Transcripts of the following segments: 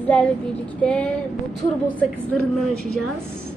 sizlerle birlikte bu turbo sakızlarından açacağız.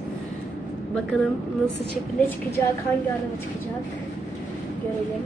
Bakalım nasıl çık ne çıkacak, hangi araba çıkacak görelim.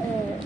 Ee,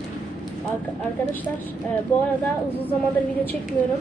arka- arkadaşlar e, bu arada uzun zamandır video çekmiyorum.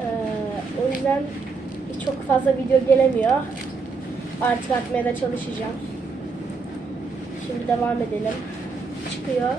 Ee, o yüzden çok fazla video gelemiyor. Artık atmaya da çalışacağım. Şimdi devam edelim. Çıkıyor.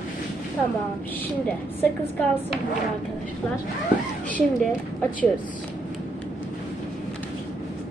Tamam. Şimdi sakız kalsın burada arkadaşlar. Şimdi açıyoruz.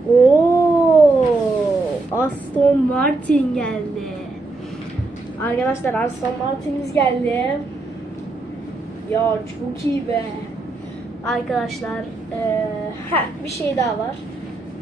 Oo, Aston Martin geldi. Arkadaşlar Aston Martin'imiz geldi. Ya çok iyi be. Arkadaşlar eee ha bir şey daha var.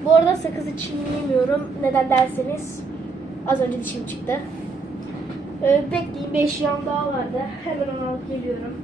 Bu arada sakızı çiğneyemiyorum. Neden derseniz az önce dişim çıktı. Ee, bekleyin 5 yan daha vardı. Hemen onu alıp geliyorum.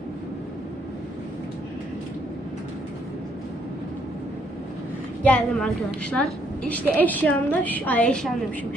Geldim arkadaşlar. İşte eşyamda, şu, ay eşyam demişim.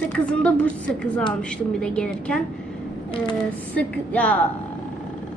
Sakızımda bu sakızı almıştım bir de gelirken. Ee, sık ya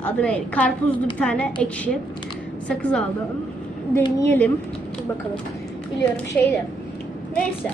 adı neydi? Karpuzlu bir tane ekşi sakız aldım. Deneyelim. Bakalım. Biliyorum şeydi. Neyse.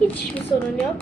Hiçbir sorun yok.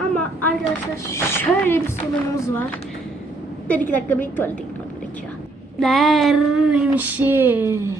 Ama arkadaşlar şöyle bir sorunumuz var. Bir iki dakika bir tuvalete gitmem gerekiyor. Dermişim.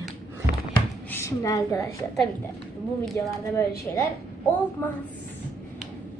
Şimdi arkadaşlar tabii ki de bu videolarda böyle şeyler olmaz.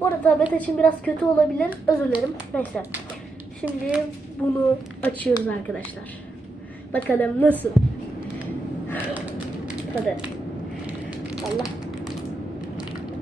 Bu arada tablet için biraz kötü olabilir. Özür dilerim. Neyse. Şimdi bunu açıyoruz arkadaşlar. Bakalım nasıl. Hadi. Allah.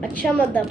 Açamadım.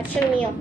Açılmıyor.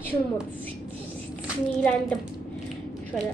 Açılmadı. Sinirlendim. Şöyle.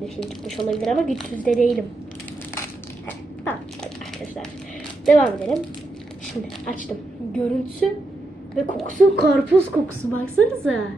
Dişim çıkmış olabilir ama güçsüzde değilim. Tamam arkadaşlar. Devam edelim. Şimdi açtım. Görüntüsü ve kokusu karpuz kokusu. Baksanıza.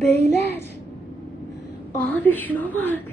Beyler. Abi şuna bak.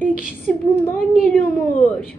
Ekşisi bundan geliyormuş.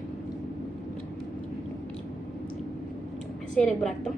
Seyrek bıraktım.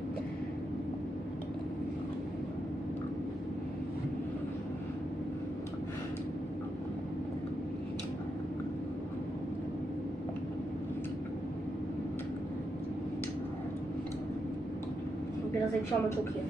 Biraz ekşi ama çok iyi.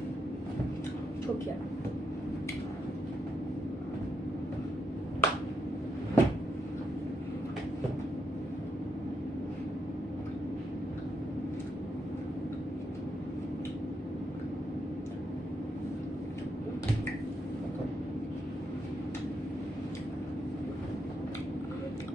Çok iyi.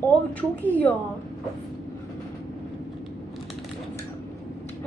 Abi çok iyi ya.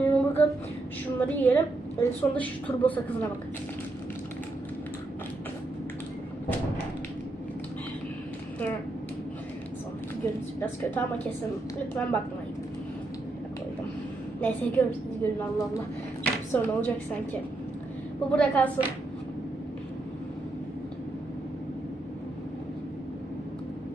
Yani bakın şunları yiyelim. En sonunda şu turbo sakızına bakın. Hı. Sondaki görüntüsü biraz kötü ama kesin lütfen bakmayın. Koydum. Neyse görürsünüz görün Allah Allah. Çok sorun olacak sanki. Bu burada kalsın.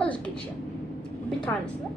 Azıcık geçeceğim. Bir tanesini.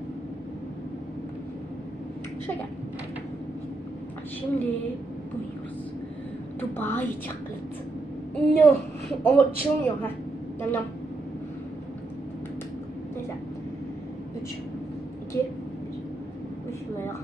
Şöyle gel. Şimdi bunu yiyoruz. Dubai chocolate. No. O açılmıyor ha. Nam nam. Neyse. 3 2 1 Bismillah.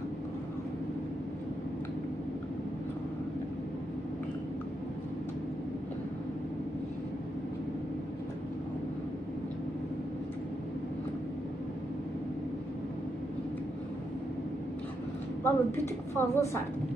Vallahi bir tık fazla sert.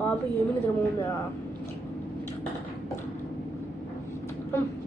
Abi yemin ederim oğlum ya.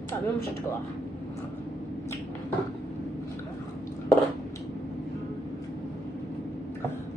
Tamam yumuşacık o.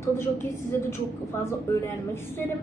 Tadı çok iyi. Size de çok fazla önermek isterim.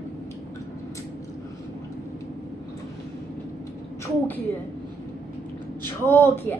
Çok iyi. Çok iyi.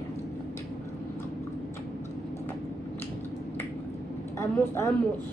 Emos, emos.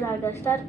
Evet arkadaşlar.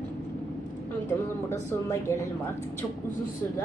Videomuzun burada sonuna gelelim artık. Çok uzun sürdü.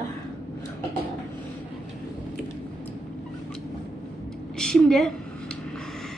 Şimdi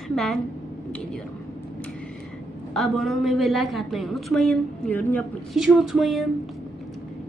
ben geliyorum. Abone olmayı ve like atmayı unutmayın. Yorum yapmayı hiç unutmayın.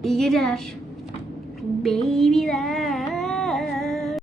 İyi geceler. Babyler.